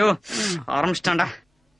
ஐயோ ஆரம்பிச்சிட்டான்டா.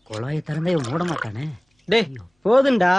குழாயை திறந்தே மூட மாட்டானே? டேய் போதுண்டா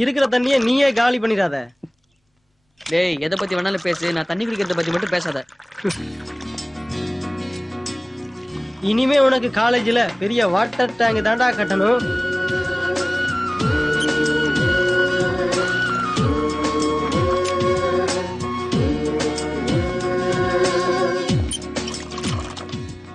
இருக்கிற தண்ணிய நீயே காலி பண்ணிடாத. டேய் எதை பத்தி வேணாலும் பேசு. நான் தண்ணி குடிக்கிறத பத்தி மட்டும் பேசாத. இனிமே உனக்கு காலேஜ்ல பெரிய வாட்டர் டேங்க் தாண்டா கட்டணும்.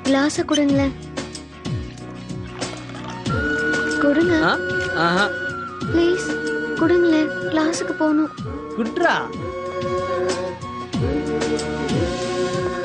கிளாஸ கொடுங்களேன். கொடுங்க. ப்ளீஸ் கொடுங்களேன் கிளாஸுக்கு போகணும். குட்ரா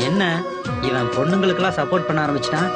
என்ன? இவன் பொண்ணுங்களுக்கெல்லாம் சப்போர்ட் பண்ண ஆரம்பிச்சிட்டான்.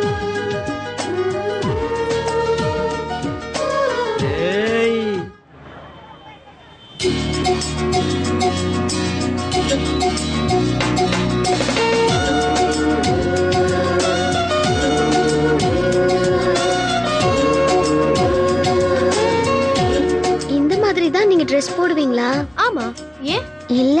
ட்ரெஸ் போடுவீங்களா? ஆமா. ஏன்? இல்ல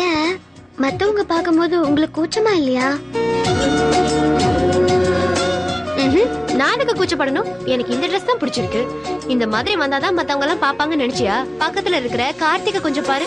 மத்தவங்க பார்க்கும்போது உங்களுக்கு கூச்சமா இல்லையா? ம்ஹும். நான் எனக்கு கூச்சப்படணும். எனக்கு இந்த ட்ரெஸ் தான் பிடிச்சிருக்கு. இந்த மாதிரி வந்தாதான் மத்தவங்க எல்லாம் பாப்பாங்கன்னு நினைச்சியா? பக்கத்துல இருக்கிற கார்த்திகை கொஞ்சம் பாரு.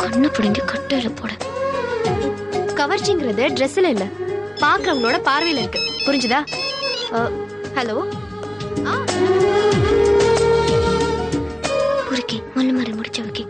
கண்ணு பிடிங்க கட்டையில போட. கவர்ச்சிங்கிறது ட்ரெஸ்ல இல்ல. பாக்குறவங்களோட பார்வையில இருக்கு. புரிஞ்சுதா? ஹலோ? பொறுக்கி மண்ணு மாதிரி முடிச்ச வைக்கி.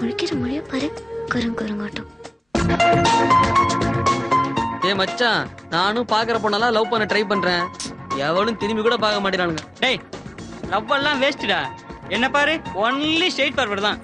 முழிக்கிற மொழிய பாரு. கரும் கருங்காட்டம். ஏய் மச்சான் நானும் பாக்குற பொண்ணெல்லாம் லவ் பண்ண ட்ரை பண்றேன். எவனும் திரும்பி கூட பார்க்க மாட்டேறானுங்க டேய் லவ் எல்லாம் வேஸ்ட்டா என்ன பாரு ஒன்லி ஸ்ட்ரெயிட் ஃபார்வர்ட் தான்.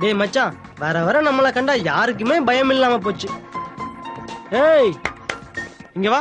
டேய் மச்சான் வர வர நம்மள கண்டா யாருக்குமே பயம் இல்லாம போச்சு. ஏய் இங்க வா.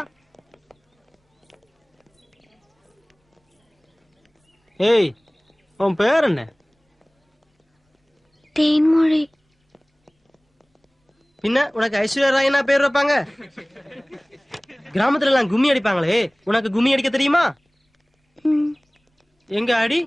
ஏய் உன் பேர் என்ன? தேன்மொழி பின்ன உனக்கு ஐஸ்வர்யா ராயனா பேர் வைப்பாங்க? கிராமத்துல எல்லாம் கும்மி அடிப்பாங்களே உனக்கு கும்மி அடிக்க தெரியுமா? எங்க அடி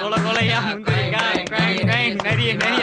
கொல கொலையா நிறைய நிறைய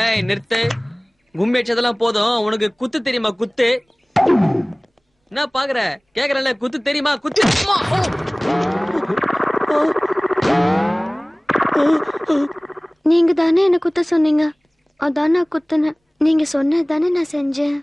ஏய் நிறுத்து. கும்மி அடிச்சதெல்லாம் போதும். உனக்கு குத்து தெரியுமா குத்து? என்ன பாக்குற? கேக்குறல குத்து தெரியுமா? குத்து! நீங்க தானே என்ன குத்த சொன்னீங்க? அதான் நான் குத்துனேன். நீங்க சொன்னது தானே நான் செஞ்சேன்.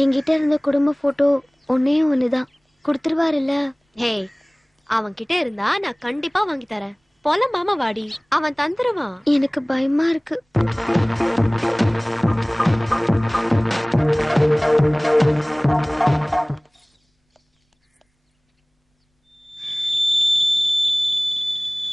என்கிட்ட இருந்த குடும்ப போட்டோ ஒன்னே ஒண்ணுதான். கொடுத்துருவாருல்ல? ஹே அவன் கிட்ட இருந்தா நான் கண்டிப்பா வாங்கி தரேன். பொலம்பாம வாடி அவன் தந்துருவான். எனக்கு பயமா இருக்கு.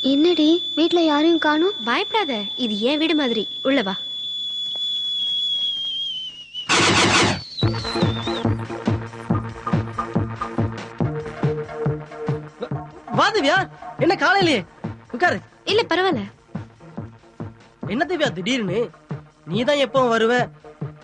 என்னடி வீட்ல யாரையும் காணும்? பயப்படாத இது ஏன் வீடு மாதிரி. உள்ள வா. வா திவ்யா என்ன காலையிலேயே? உட்காரு. இல்ல பரவாயில்ல. என்ன திவ்யா திடீர்னு? நீ தான் எப்போ வருவ?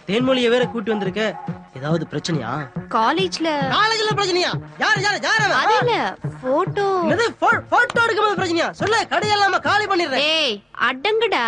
தேன்மொழிய வேற கூட்டி வந்திருக்க? ஏதாவது பிரச்சனையா? காலேஜ்ல காலேஜ்ல பிரச்சனையா? யாரு யாரு யாரு? அது இல்ல போட்டோ என்னது போட்டோ எடுக்கும்போது பிரச்சனையா? சொல்லு கடையெல்லாம காலி பண்ணிடுறேன். ஏய் அடங்குடா.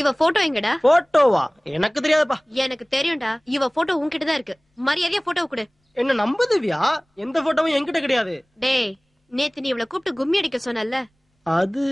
இவ போட்டோ எங்கடா? போட்டோவா எனக்கு தெரியாதுப்பா. எனக்கு தெரியும்டா. இவ போட்டோ உன்கிட்ட தான் இருக்கு. மரியாதையா போட்டோ கொடு. என்ன நம்பு திவ்யா? எந்த போட்டோவும் என்கிட்ட கிடையாது. டேய் நேத்து நீ இவள கூப்பிட்டு கும்மி அடிக்க சொன்னல்ல? அது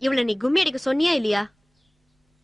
இவள நீ கும்மி அடிக்க சொன்னியா இல்லையா?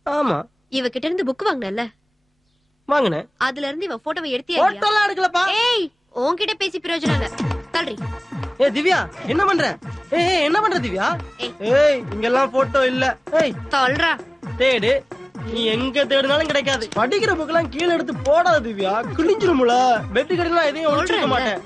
ஆமா. இவ கிட்ட இருந்து புக் வாங்கினல்ல? வாங்கினேன். அதுல இருந்து இவ போட்டோவை எடுத்தியா? போட்டோலாம் எடுக்கலப்பா. ஏய் உன்கிட்ட பேசி பிரயோஜனம் இல்ல. தள்ளுறி ஏ திவ்யா என்ன பண்ற? ஏய் ஏய், என்ன பண்ற திவ்யா? ஏய். ஏய் இங்கெல்லாம் போட்டோ இல்ல. ஏய். தள்ளுறா தேடு. நீ எங்க தேடினாலும் கிடைக்காது. படிக்கிற புக்கெல்லாம் கீழே எடுத்து போடாத திவ்யா. கிழிஞ்சிருமுல. பெட் கடைலாம் எதையும் ஒழிச்சிருக்க மாட்டேன்.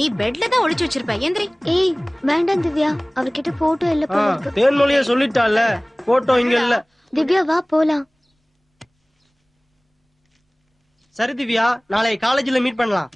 நீ பெட்ல தான் ஒளிச்சு வச்சிருப்ப. எந்திரி ஏய் வேண்டாம் திவ்யா. அவர்கிட்ட போட்டோ இல்ல இருக்கு தேன்மொழியே சொல்லிட்டால. போட்டோ இங்க இல்ல. திவ்யா வா போலாம். சரி திவ்யா நாளை காலேஜ்ல மீட் பண்ணலாம்.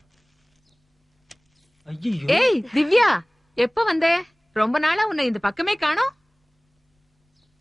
ஐயோ ஏய் திவ்யா எப்ப வந்தே? ரொம்ப நாளா உன்னை இந்த பக்கமே காணோம்.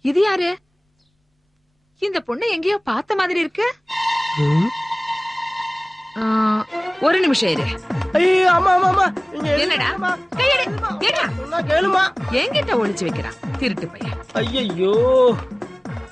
இது யாரு? இந்த பொண்ணு எங்கேயோ பார்த்த மாதிரி இருக்கு. ஆ, ஒரு நிமிஷம் இரு. ஐயோ ஆமா ஆமா ஆமா இங்க என்னடா? எழுதுமா. கையெடு. ஏடா சொன்னா கேளுமா. என்கிட்ட ஒளிச்சு வைக்கிறான். திருட்டு பையன். ஐயோ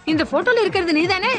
இந்த போட்டோல இருக்கிறது நீதானே?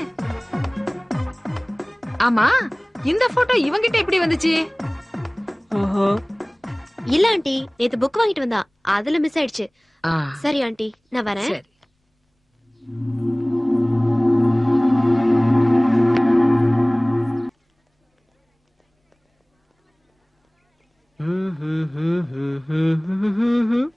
ஆமா இந்த போட்டோ இவங்கிட்ட எப்படி வந்துச்சு? ஓஹோ இல்ல ஆண்டி. நேத்து புக் வாங்கிட்டு வந்தா. அதுல மிஸ் ஆயிடுச்சு. ஆ, சரி ஆண்டி. நான் வரேன்.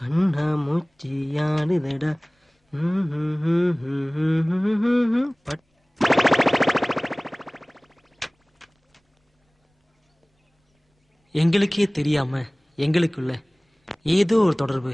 கண்ணா பட். எங்களுக்கே தெரியாம எங்களுக்குள்ள ஏதோ ஒரு தொடர்பு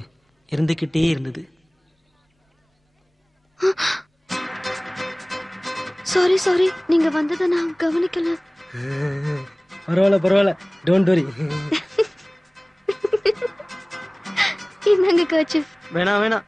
இருந்துகிட்டே இருந்தது. சாரி சாரி நீங்க வந்ததை நான் கவனிக்கல. பரவாயில்ல பரவாயில்ல. டோன்ட் வரி இந்தாங்க கர்ச்சிஃப் வேணாம் வேணாம்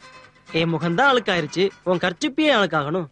என் முகம்தான் அழுக்காயிருச்சு. உன் கர்ச்சிப்பியே அழுக்காகணும்.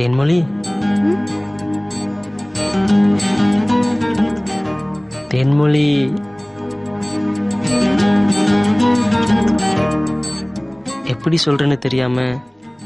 தேன்மொழி? தேன்மொழி எப்படி சொல்றேன்னு தெரியாம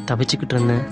தவிச்சுக்கிட்டு இருந்தேன்.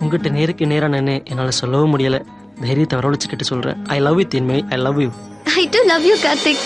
உங்ககிட்ட நேருக்கு நேரா நின்று என்னால சொல்லவும் முடியல. தைரியத்தை வரவழைச்சுக்கிட்டு சொல்றேன். I love you Thenmozhi I love you I do love you Karthik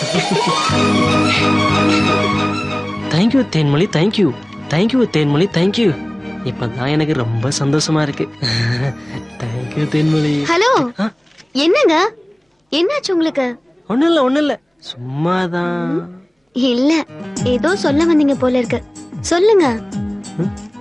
thank you Thenmozhi thank you thank you Thenmozhi thank you இப்பதான் எனக்கு ரொம்ப சந்தோஷமா இருக்கு. தேங்க்யூ தேன்மொழி ஹலோ என்னங்க? என்னாச்சு உங்களுக்கு? ஒண்ணும் இல்ல ஒண்ணும் இல்ல சும்மாதான் இல்ல. ஏதோ சொல்ல வந்தீங்க போல இருக்கு. சொல்லுங்க.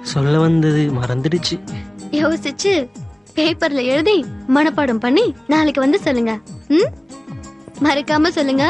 சொல்ல வந்தது மறந்துடுச்சு. யோசிச்சு பேப்பர்ல எழுதி மனப்பாடம் பண்ணி நாளைக்கு வந்து சொல்லுங்க. ம்? மறக்காம சொல்லுங்க.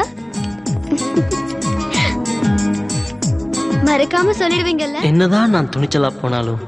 மறக்காம சொல்லிடுவீங்கல்ல? என்னதான் நான் துணிச்சலா போனாலும்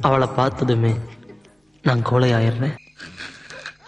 அவளை பார்த்ததுமே நான் கோலை ஆயிடுறேன்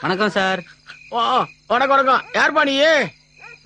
வணக்கம் சார். ஓ வணக்கம் வணக்கம். யார்ப்பா நீ?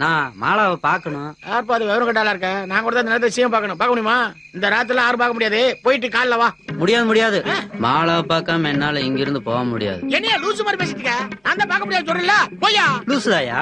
நான் மாலாவை பார்க்கணும். யார்ப்பா அது விவரம் கட்டாலா இருக்க? நான் கூட தான் நேரத்தை சீயம் பார்க்கணும். பார்க்க முடியுமா? இந்த ராத்திரில யாரும் பார்க்க முடியாது. போயிட்டு காலைல வா. முடியாது முடியாது. மாலாவை பார்க்காம என்னால இங்க இருந்து போக முடியாது. என்னையா லூசு மாதிரி பேசிட்டு நான் தான் பார்க்க முடியாது சொல்றல போயா லூசுதாயா?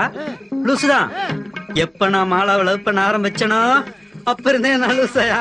லூசுதான் எப்ப நான் மாலாவை லவ் பண்ண ஆரம்பிச்சனோ அப்ப இருந்தே நான் லூசாயா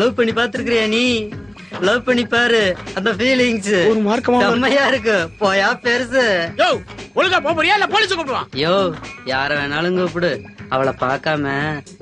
லவ் பண்ணி பாத்துருக்கிறியா நீ? லவ் பண்ணி பாரு அந்த ஃபீலிங்ஸ் ஒரு மார்க்கமா செம்மையா இருக்கு. போயா பெருசு. யோ ஒழுங்கா போக போறியா இல்ல போலீஸ் கூப்பிடுவான் யோ யார வேணாலும் கூப்பிடு. அவளை பார்க்காம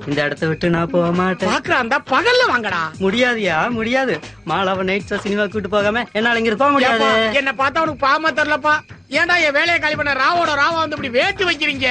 இந்த இடத்த விட்டு நான் போக மாட்டேன். பாக்குறான் பகல்ல வாங்கடா. முடியாதுயா முடியாது. மாலாவை நைட் ஷோ சினிமா கூட்டு போகாம என்னால இங்க போக முடியாது. என்ன பார்த்தா உனக்கு பாவமா தெரியலப்பா. ஏன்டா என் வேலையை காலி பண்ண ராவோட ராவா வந்து இப்படி வேட்டு வைக்கிறீங்க?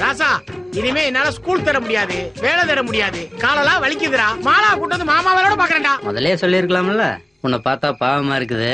ராசா இனிமே என்னால ஸ்கூல் தர முடியாது வேலை தர முடியாது. காலெல்லாம் வலிக்குதுடா. மாலா கூட்டு வந்து மாமா வேலையோட பாக்குறேன்டா. முதல்லயே சொல்லிருக்கலாம்ல உன்னை பார்த்தா பாவமா இருக்குது.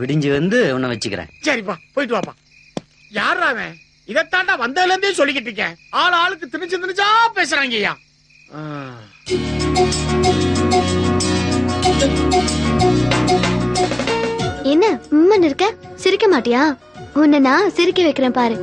விடிஞ்சு வந்து உன்னை வச்சுக்கிறேன். சரிப்பா போயிட்டு வாப்பா. யாரா அவன்? இதைத்தாண்டா வந்ததுல இருந்தே சொல்லிக்கிட்டு இருக்கேன். ஆள் ஆளுக்கு திணிச்சு திணிச்சா பேசுறாங்க ஐயா. என்ன உம்மன் இருக்க? சிரிக்க மாட்டியா? உன்னை நான் சிரிக்க வைக்கிறேன் பாரு.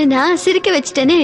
உன்னை நான் சிரிக்க வச்சிட்டேனே.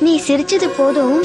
நீ சிரிச்சது போதும்.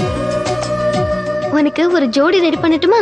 உனக்கு ஒரு ஜோடி ரெடி பண்ணட்டுமா?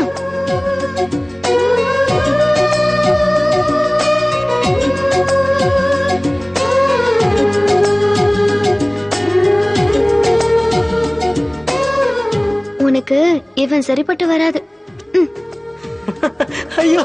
உனக்கு இவன் சரிப்பட்டு வராது. ஐயோ.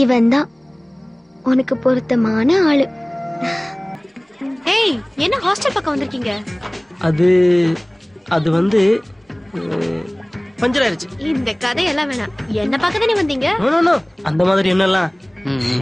இவன் தான் உனக்கு பொருத்தமான ஆளு. ஏய் என்ன ஹாஸ்டல் பக்கம் வந்திருக்கீங்க? அது அது வந்து பஞ்சர் ஆயிருச்சு இந்த கதையெல்லாம் வேணாம். என்ன பார்க்க தானே வந்தீங்க. அந்த மாதிரி என்னெல்லாம்?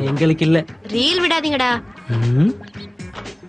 எங்களுக்கு இல்ல. ரீல் விடாதீங்கடா.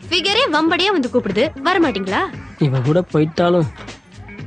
ஃபிகரே வம்படியா வந்து கூப்பிடுது. வர மாட்டீங்களா இவன் கூட போயிட்டாலும்.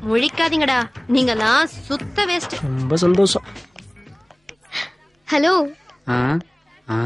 முழிக்காதீங்கடா. நீங்கலாம் சுத்த வேஸ்ட் ரொம்ப சந்தோஷம். ஹலோ ஆ ஆ.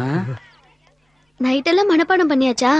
நைட் எல்லாம் மனப்பாடம் பண்ணியாச்சா?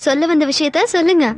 சொல்ல வந்த விஷயத்த சொல்லுங்க.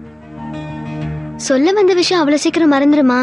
சொல்ல வந்த விஷயம் அவ்வளவு சீக்கிரம் மறந்துருமா?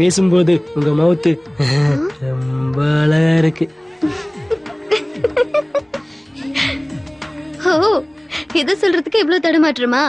பேசும்போது உங்க மவுத்து ரொம்ப அழகா இருக்கு. ஓ இத சொல்றதுக்கு இவ்ளோ தடுமாற்றமா?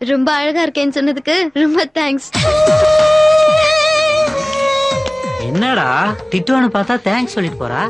ரொம்ப அழகா இருக்கேன்னு சொன்னதுக்கு ரொம்ப தேங்க்ஸ் என்னடா திட்டுவான்னு பார்த்தா தேங்க்ஸ் சொல்லிட்டு போறா?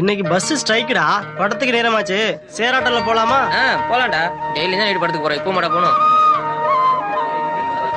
இன்னைக்கு பஸ் ஸ்ட்ரைக்குடா படத்துக்கு நேரமாச்சு. சேராட்டம்ல போலாமா? ஆ போலாம்டா. டெய்லி தான் நைட் படத்துக்கு போறோம். இப்போ மாட்டா போகணும்.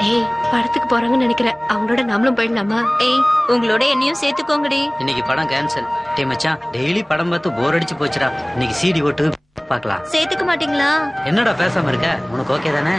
ஏய் படத்துக்கு போறாங்கன்னு நினைக்கிறேன். அவங்களோட நாமளும் போயிடலாமா? ஏய் உங்களோட என்னையும் சேர்த்துக்கோங்கடி. இன்னைக்கு படம் கேன்சல் டே மச்சான் டெய்லி படம் பார்த்து போர் அடிச்சு போச்சுடா. இன்னைக்கு சிடி ஓட்டு பார்க்கலாம். சேர்த்துக்க மாட்டீங்களா? என்னடா பேசாம இருக்க? உனக்கு ஓகே தானே?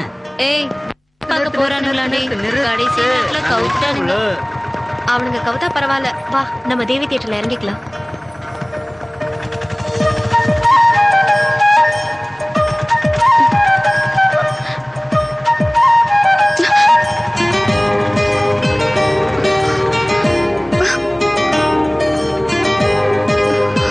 ஏய் பார்க்க போறானுங்களானே. கடைசி நேரத்துல கவுத்தானுங்க அவனுங்க கவிதா பரவாயில்ல. வா நம்ம தேவி தியேட்டர்ல இறங்கிக்கலாம்.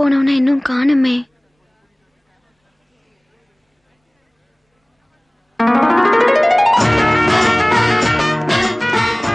போனவன இன்னும் காணுமே.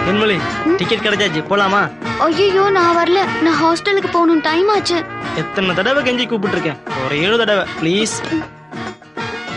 தென்மொழி டிக்கெட் கிடைச்சாச்சு போலாமா? ஐயோ நான் வரல. நான் ஹாஸ்டலுக்கு போகணும் டைம் ஆச்சு. எத்தனை தடவை கெஞ்சி கூப்பிட்டு இருக்கேன் ஒரு ஏழு தடவை ப்ளீஸ்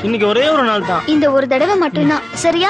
இன்னைக்கு ஒரே ஒரு நாள் தான் இந்த ஒரு தடவை மட்டும்தான் சரியா?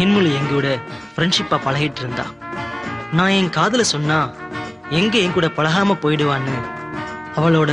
தேன்மொழி எங்க கூட ஃப்ரெண்ட்ஷிப்பா பழகிட்டு இருந்தா நான் என் காதல சொன்னா எங்க என் கூட பழகாம போயிடுவான்னு அவளோட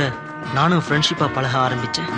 நானும் ஃப்ரெண்ட்ஷிப்பா பழக ஆரம்பிச்சேன்.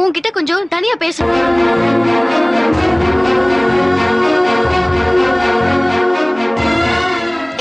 உன்கிட்ட கொஞ்சம் தனியா பேசணும்.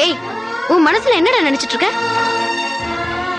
ஏய் உன் மனசுல என்னடா நினைச்சிட்டு இருக்க?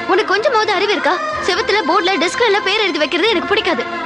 உனக்கு கொஞ்சமாவது அறிவு இருக்கா? செவத்துல போர்ட்ல டெஸ்க்ல எல்லாம் பேர் எழுதி வைக்கிறது எனக்கு பிடிக்காது.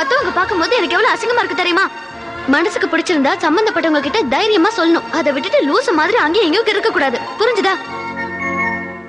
மத்தவங்க பார்க்கும்போது எனக்கு எவ்வளவு அசிங்கமா இருக்கு தெரியுமா? மனசுக்கு பிடிச்சிருந்தா சம்பந்தப்பட்டவங்க கிட்ட தைரியமா சொல்லணும். அதை விட்டுட்டு லூசு மாதிரி அங்கேயும் எங்கேயும் இருக்க கூடாது. புரிஞ்சுதா?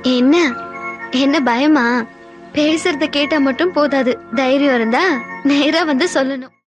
என்ன? என்ன பயமா? பேசுறத கேட்டா மட்டும் போதாது. தைரியம் இருந்தா நேரா வந்து சொல்லணும்.